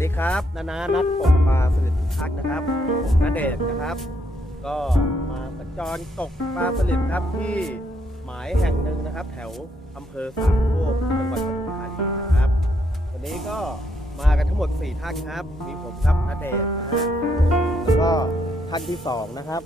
ดีครับนานานักตกปลาสลิดพักนะครับผมนาเดชน์นะครับ ก็มาสัญจรตกปลาสลิดครับที่หมายแห่งหนึ่งนะครับ แถวอำเภอสามโคกจังหวัดปทุมธานีนะครับ วันนี้ก็มากันทั้งหมด 4 ท่านครับ มีผมครับนาเดชน์นะฮะแล้วก็ท่านที่สองนะครับ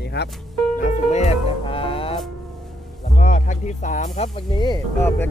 นี่ครับนาสุเมธนะครับ แล้วก็ท่านที่สามครับ วันนี้ก็เป็น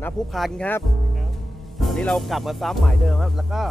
นาผู้พันครับ นี้เรากลับมาซ้ำหมายเดิมครับ แล้วก็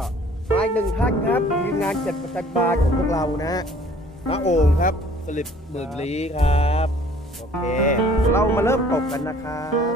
มาอีกหนึ่งท่านครับทีมงานเจ็ดประจันบาลของพวกเรานะฮะน้าโอ่งครับสลิปหมื่นลีครับ โอเค เรามาเริ่มตกกันนะครับ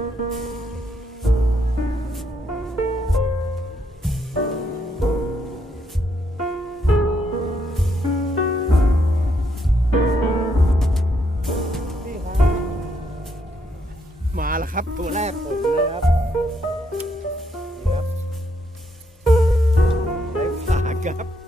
นี่ ครับ ตัวแรกผมนะครับนี่ครับได้ฝาครับ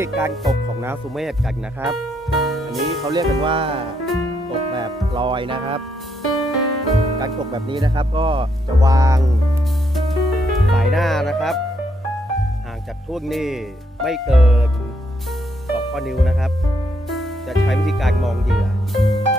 นิคการตกของน้าสุเมธกันนะครับ อันนี้เขาเรียกกันว่าตกแบบลอยนะครับ การตกแบบนี้นะครับก็จะวางสายหน้านะครับ ห่างจากทุ่นนี่ไม่เกินสองข้อนิ้วนะครับ จะใช้วิธีการมองเหยื่อ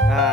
ถ้า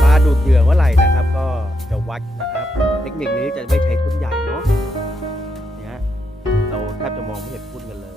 ปลาดูดเหยื่อเมื่อไหร่นะครับ ก็จะวัดนะครับ เทคนิคนี้จะไม่ใช้ทุ่นใหญ่เนาะเนี่ยเราแทบจะมองไม่เห็นทุ่นกันเลย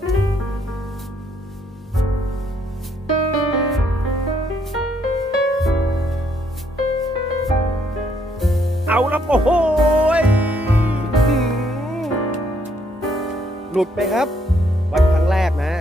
ลุดไปครับ วัดครั้งแรกนะ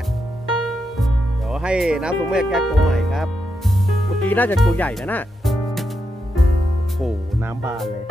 เดี๋ยวให้น้ำสุเมฆแก้ตัวใหม่ครับ เมื่อกี้น่าจะตัวใหญ่นะน่ะโอ้โหน้ำบานเลย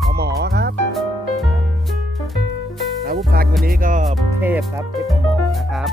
เอหมอครับน้ำผู้พักวันนี้ก็เทพครับเทพหมอนะครับ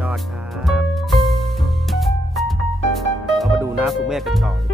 ยอดครับ เรามาดูน้ำสุเมฆกันต่อ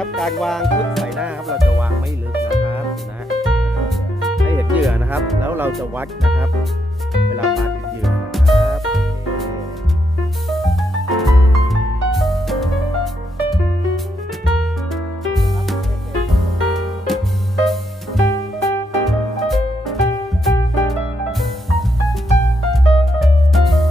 นะครับ การวางชุดใส่หน้าครับ เราจะวางไม่ลึกนะครับนะให้เห็นเหยื่อนะครับ แล้วเราจะวัดนะครับ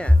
เนี่ย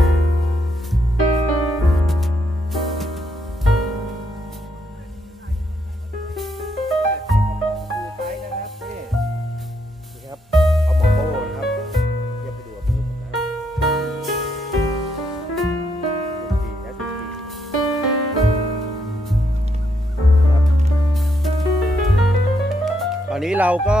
เราก็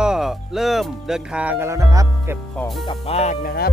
เริ่มเดินทางกันแล้วนะครับ เก็บของกลับบ้านนะครับ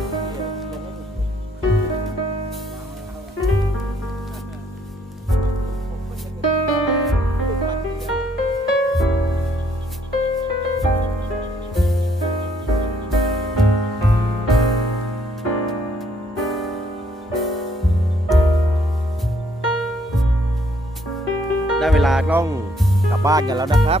กันแล้วนะครับ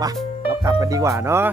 มาเรากลับกันดีกว่าเนาะ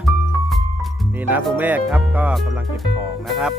นี่นะคุณแม่ครับก็กำลังเก็บของนะครับ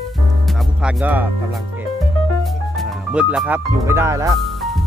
น้าผู้พันก็กำลังเก็บมืดแล้วครับ อยู่ไม่ได้แล้ว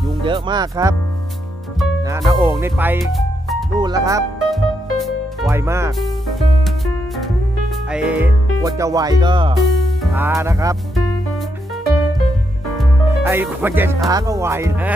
ยุงเยอะมากครับ นะน้าโอ่งนี่ไปนู่นแล้วครับ ไวมาก ไอ้ควรจะไวก็ช้านะครับ ไอ้ควรจะช้าก็ไวนะ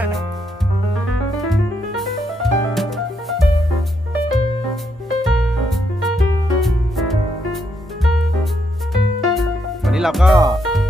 เราก็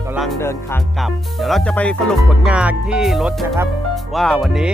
กำลังเดินทางกลับ เดี๋ยวเราจะไปสรุปผลงานที่รถนะครับ ว่าวันนี้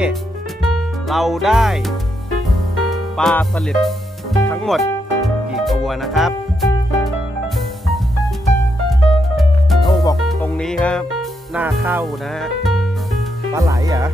เราได้ปลาสลิดทั้งหมดกี่ตัวนะครับโอ้บอกตรงนี้ครับ หน้าเข้านะฮะปลาไหลเหรอ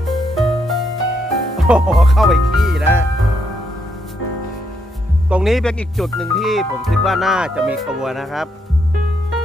โอ้โหเข้าไปขี้นะตรงนี้เป็นอีกจุดหนึ่งที่ผมคิดว่าน่าจะมีตัวนะครับ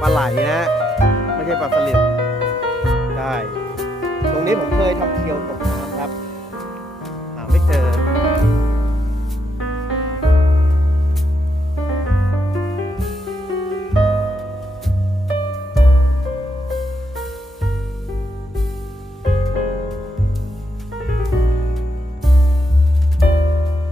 ปลาไหลนะไม่ใช่ปลาสลิดใช่ตรงนี้ผมเคยทำเคียวตก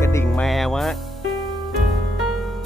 กระดิ่งแมวฮะ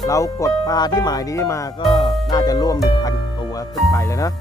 เรากดปลาที่หมายนี้มาก็น่าจะร่วมหนึ่งพันตัวขึ้นไปแล้วนะ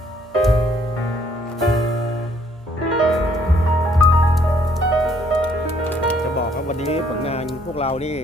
จะบอกครับวันนี้ผลงานพวกเรานี่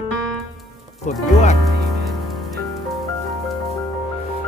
สุดยวด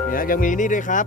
เนี่ยยังมีนี่ด้วยครับ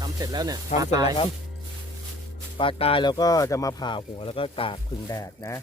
ทำเสร็จแล้วเนี่ยทำเสร็จแล้วครับปลาตายเราก็จะมาผ่าหัวแล้วก็ตากพึ่งแดดนะ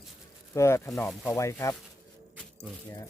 เพื่อถนอมเขาไว้ครับนี่นะฮะ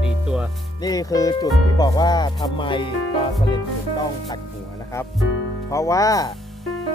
สี่ตัวนี่คือจุดที่บอกว่าทำไมปลาสลิดถึงต้องตัดหัวนะครับ เพราะว่า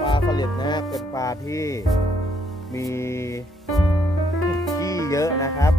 ปลาสลิดนะเป็นปลาที่มีขี้เยอะนะครับ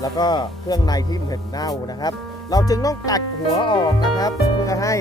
แล้วก็เครื่องในที่เหม็นเน่านะครับ เราจึงต้องตัดหัวออกนะครับ เพื่อให้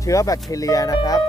เชื้อแบคทีเรียนะครับ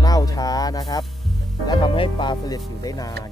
เน่าช้านะครับ และทำให้ปลาสลิดอยู่ได้นาน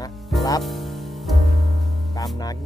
นะครับ ตามนั้น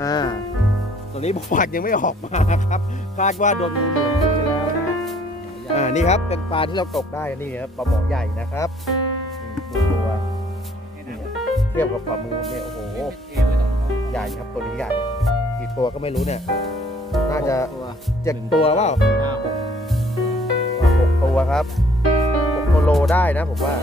อ่าตัวนี้ประวัติยังไม่ออกมาครับคาดว่าโดนงูเหลือมกินไปแล้วนะฮะอ่านี่ครับเป็นปลาที่เราตกได้นี่ครับปลาหมอใหญ่นะครับอืมดูตัวเทียบกับปลามูเนี่ยโอ้โหใหญ่ครับตัวนี้ใหญ่กี่ตัวก็ไม่รู้เนี่ย น่าจะตัวเจ็ดตัวเปล่าห้าหกว่าหก ตัวครับหกตัวโลได้นะผมว่า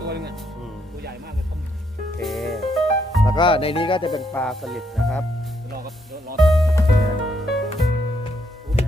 ตัวนึงอะอืมตัวใหญ่มากเลยต้องโอเค แล้วก็ในนี้ก็จะเป็นปลาสลิดนะครับรอกับรอ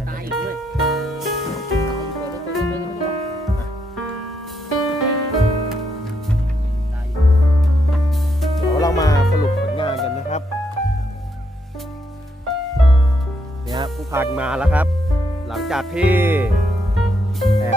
ตายอีกด้วยตายอีกตัวแล้วตัวแล้วตัวแล้วตายอีกเดี๋ยวเรามาสรุปผลงานกันนะครับเนี่ยครับผู้พันมาแล้วครับ หลังจากที่แอบ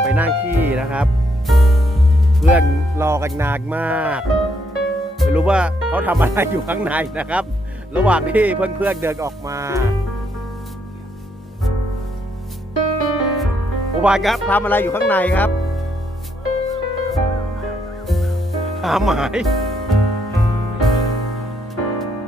ไปนั่งขี้นะครับ เพื่อนรอกันนานมาก ไม่รู้ว่าเขาทำอะไรอยู่ข้างในนะครับ ระหว่างที่เพื่อนๆเดินออกมาผู้พันครับทำอะไรอยู่ข้างในครับหาหมาย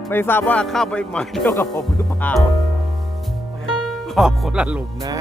ไม่ทราบว่าเข้าไปหมายเดียวกับผมหรือเปล่าขอคนละหลุมนะ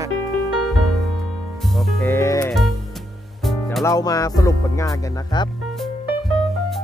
โอเค เดี๋ยวเรามาสรุปผลงานกันนะครับ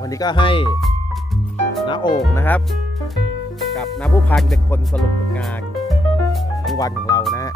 วันนี้ก็ให้น้าโอ่งนะครับ กับน้าผู้พันเป็นคนสรุปผลงานทั้งวันของเรานะ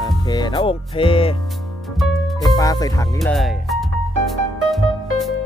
โอเคน้าโอ่งเทเทปลาใส่ถังนี้เลย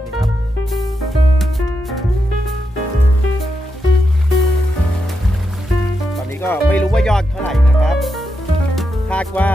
นี่ครับตอนนี้ก็ไม่รู้ว่ายอดเท่าไหร่นะครับ คาดว่า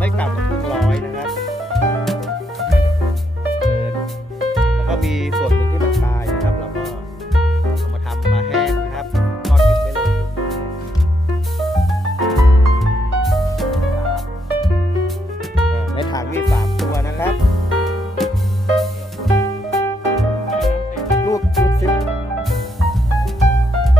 ไม่ต่ำกว่าครึ่งร้อยนะ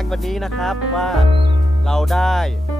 านวันนี้นะครับว่าเราได้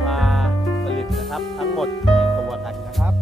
ปลาสลิดนะครับทั้งหมดกี่ตัวกันนะครับ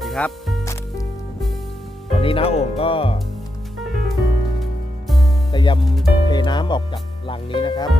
นี่ครับ ตอนนี้น้าโอ่งก็เตรียมเทน้ำออกจากรังนี้นะครับ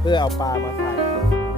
เพื่อเอาปลามาใส่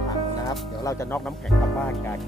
ถังนะครับ เดี๋ยวเราจะนอกน้ำแข็งกลับบ้านกัน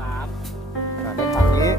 สามอ่าในถังนี้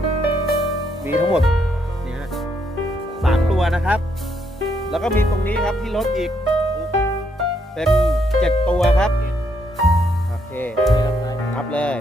มีทั้งหมดเนี่ยฮะสามตัวนะครับ แล้วก็มีตรงนี้ครับที่รถอีก เป็นเจ็ดตัวครับ โอเคเรียบร้อยนับเลย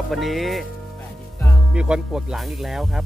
ครับ วันนี้แปดสิบเก้ามีคนปวดหลังอีกแล้วครับ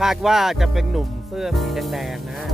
คาดว่าจะเป็นหนุ่มเสื้อสีแดงๆนะฮะ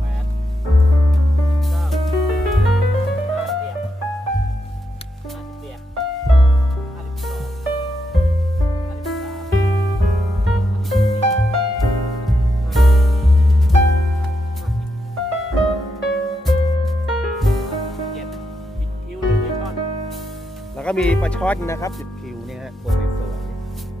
ปลาช่อนนะครับสิบคิวเนี่ยฮะตัวสวยๆ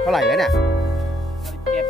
เท่าไหร่แล้วเนี่ยเจ็ด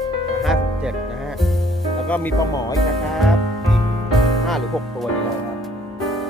ห้าสิบเจ็ดนะฮะ แล้วก็มีปลาหมออีกนะครับอีกห้าหรือหกตัวนี่แหละครับ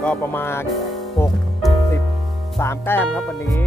ก็ประมาณหกสิบสามแต้มครับวันนี้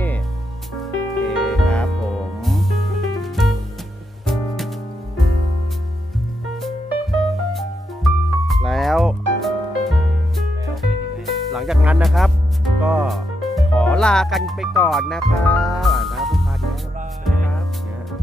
ไปก่อนนะครับอ่านะผู้พันนะครับ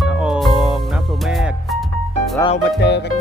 นะโองนะสุเมฆแล้วเรามาเจอกัน